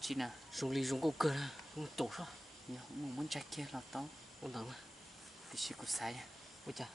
chi nè dùng lì dùng cô cơ nè không tổ sao? Nhớ muốn muốn chạy kia là tao không đắng thì chỉ có sai ôi chà.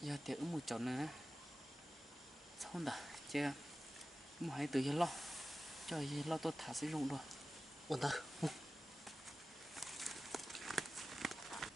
Giờ thì ứng một chỗ nữa sao không đã chứ mà hãy tự lo. Cho giờ lo tôi thả sử dụng rồi ổn ta.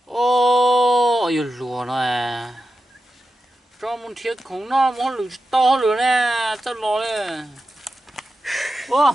Ô yêu lùa này cho muốn thiết không nó muốn lử to lửa nè. Cho lo nè ô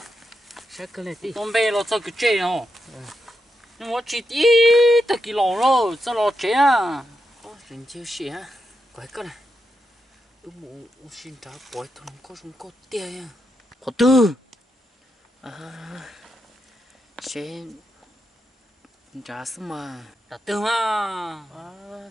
con bé nó cho cái chế hả? Ờ. Nhưng mà chỉ tí từ kilo rồi cho nó chế à rình chiêu xì ha quái cơ này đúng mù xin trả bói thôi không có không có tiền à có tư. À sẽ trả số mà. Trả tư mà. À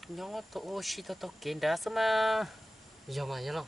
nhóm tổ xì tao tao kiện trả số mà. Giờ mà nhớ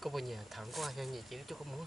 có bao nhiêu thằng có hai nhị chỉ cho có muốn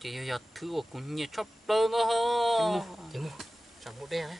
chỉ giờ thứ của cũng nhiệt chóp lớn đó mua chỉ mua chẳng mua đen đấy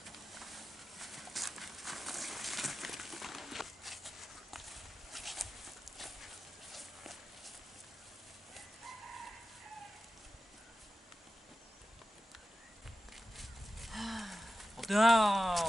được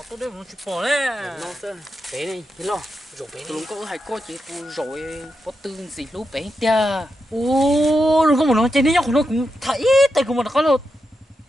tôi đây muốn chụp bỏ đấy. Nó sẽ bé này thế lo rồi bé tôi có hai cô tôi rồi có tương gì lú bé tia ô nó không? Một nó trên đấy nhóc nó cũng thấy tay của có đâu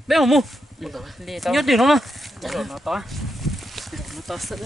bé không mua. Nhớ tiền nó mà. Nó to. Nó to sợ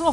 nó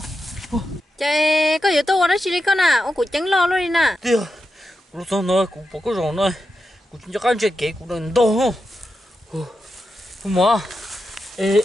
to Trời, có tố ở đó chỉ lý con à? Ông cũng chẳng lo luôn đi nè. Tia cũng to nữa cũng bỏ cái rồi nữa cũng cho cái chuyện kể cũng đừng to không mà? Ê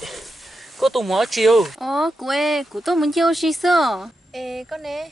có tụi mà chiều. Ồ, cụ ê, cụ tôi muốn chiêu xí sơ. Ê, con nè.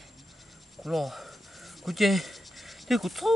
Cũng lo. Cũng chơi thì cũng to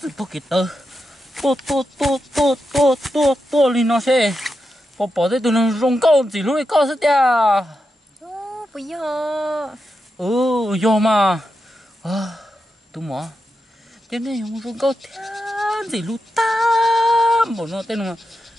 từ to kịp tơ to to to to to to to lên nó sẽ bỏ bỏ tới tụi nó rong cao chỉ lúc này cao sao bây giờ ừ do mà. À tụi mà cho nên không rong cao thiên gì lúc ta? Bỏ nó tên là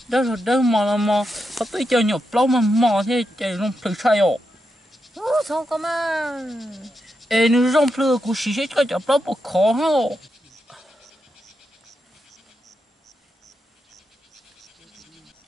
đó là đó mà là mà có tới chơi nhộp lâu mà mò thế chơi nó thực sai ồ Ô, sao có mà? Ê nó rong plơ của sĩ sẽ cho chọc lâu bỏ khó ha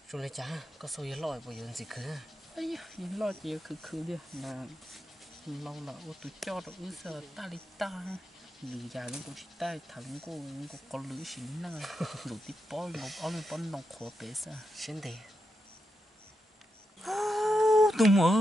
rồi lấy chả có yên lòi bây giờ gì cứ ấy nhìn lo chỉ khử khử đi. Là lâu là ô tụi cho được ư giờ ta đi ta. Lử già luôn cũng chỉ tay thằng cô cô có lử xín nè. Rồi tiếp bó một bó lên bó nòng khó bé sa xin thế tụi mơ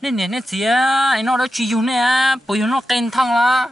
nên nè nè chị à anh nó đã chỉ dùng nè. Bởi vì nó kèn thằng là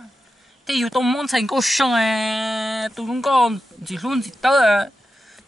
thế yêu tụi món thành cô sông à tụi nó có chỉ luôn chỉ tớ à.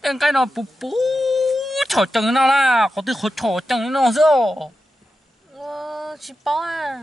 Tên cái nó bù bù trò chân nó là? Có từ khó trò chân nó rồi Ô, chỉ bao à.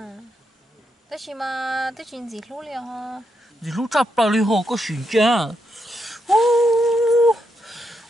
Thế chỉ mà, thế chỉ gì lúc liền ha gì lúc chập bao li hồ có xỉn chưa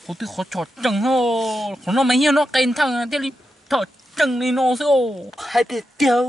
có từ khó trò chân nó có nó mấy nhiêu nó kèn thằng thế li trò chân đi nó rồi hai cái tiêu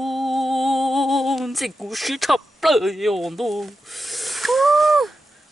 chỉ cú sĩ chập lời rồi đâu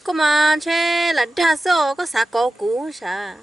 Cô mà chê là đa số có xã có cũ xã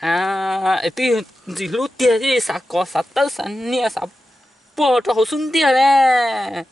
à thì gì lúc tiền thì sao có sao tớ sao nia sao bỏ cho họ xuân tiền nè.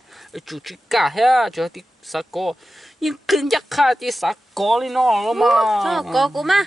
Chủ chỉ cả ha cho thì sao có nhưng kinh giác khai thì sao có đi nó mà Sao có cũ mà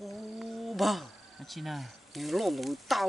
ô bà chị này nó lộn nó tao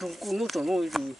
trong cu nó trở rồi rồi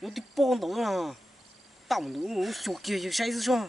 nó đi bom đó là tao nó nó sụt kia chứ say sao?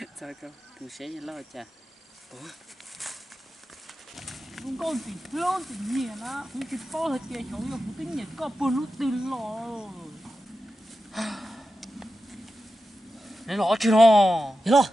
Sao cơ? Cứ sẽ lo chả không có gì lớn thì nhiều đó không chỉ có hết kia chỗ là cũng tính nhiệt có bún lúc tin lo này lo chứ nó thế lo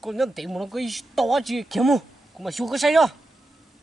con nhân tiền mà nó cái to chứ kiếm mu cũng mà sụt cái say đó.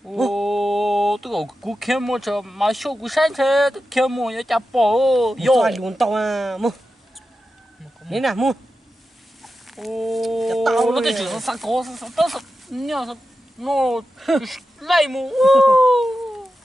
Ô tôi có cú kia mua cho mà số cú sai thế tôi kia mua cho chả bỏ. Yo luôn tao à mua. Đến nào mua ô tao nó rồi. tôi chỉ sao có sao sao sao nhớ sao nó lại mua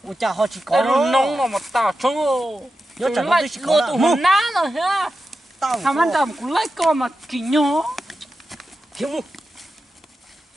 ôi cha họ chỉ cái có nó nóng mà mà ta chung nhớ chẳng lại nó chỉ lừa có tụi mua mình ná rồi ha. Tao thằng anh tầm cũng lại con mà chỉ nhớ. Thiếu mua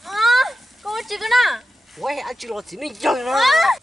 à cô chỉ cái nào ôi ai chỉ lo chỉ mình chơi nó à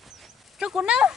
cho cô nào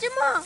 chứ mà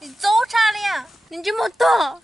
你走差了呀？你这么大，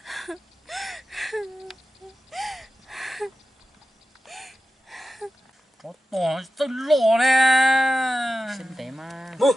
我toàn真lò nè xin tệ mà mua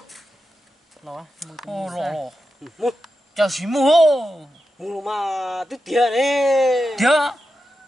lo á mua cái ô gì lò ra? lò mua chào xí mua mua mà tôi tiền đấy thế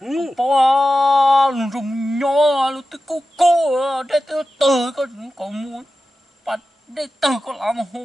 ừ bỏ lùng rùng nhỏ lúc tôi cô cô để tôi từ có có muốn bắt để từ lắm hô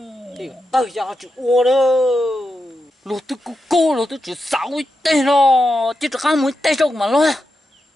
tới giờ chịu ô đó. Lô tôi cố cố lô tôi chịu sáu ấy tê lo chứ chắc không muốn tê cho mà lô,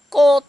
cô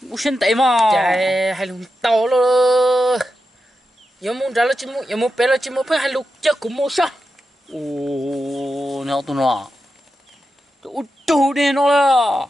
muốn xin tệ mà. Chạy hay lùng tàu lo giờ muốn ra lo chứ muốn giờ muốn bé lo chứ muốn phải hai lục chứ cũng mua sao? Ô nào tôi nói chỗ chỗ đi nó là.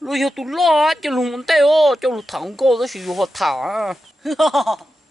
Lúc giờ tôi lo cho lùng tê ô cho lùng thẳng cô đó chỉ họ thả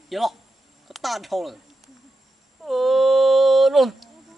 行了，大抽了。Ờ luôn.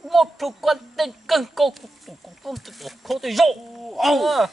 Một chủ quan tên cân cô của của của tụ cô tụ rộ ờ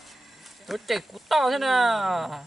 tôi chạy của tao thế nào?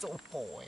Chỗ bồi.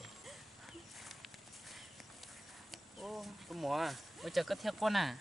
Ô cái mỏ à. Bây giờ có theo con à.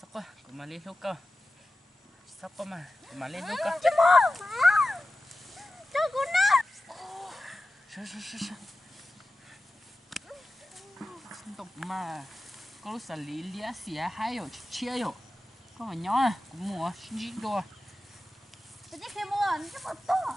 Sắp qua cũng mà lên lúc cơ. Sắp qua mà cũng mà lên lúc cơ. Chứ mò cho cô nào sao sao sao sao không mà có lúc xử lý lia xỉa hay rồi chia rồi có mà nhỏ à cũng mua xin xin đồ cái gì kia mò nó chứ to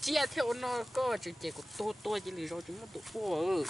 chia theo nó có chữ chè có to to chỉ lý do chúng nó tụ ô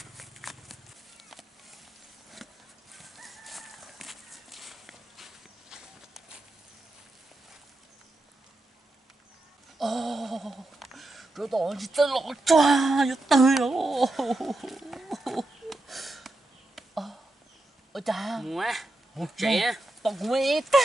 rồi đó chỉ tên lọ choa cho tơi rồi ôi cha. Mua. Một trẻ tao cũng té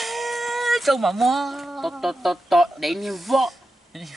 cho mà mua. To to to to để như vợ.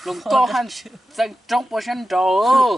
Luôn có hắn dân trong bộ sân đồ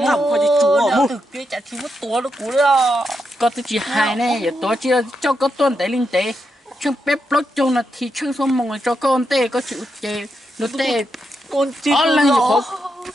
Làm coi như chúa mua. thực tế chả chỉ một tuổi nó cũ đó. Có tôi chỉ hai này giờ tôi chỉ cho có tuần để linh tế. Chung bếp lót chung là thì chung số mong cho con tê có chịu chê nó tê. Con chi ở lần có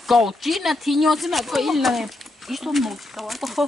cầu chỉ là thì nhau thế nào? Có ít lần ít số một. Hãy subscribe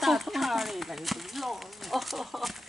cho Oh.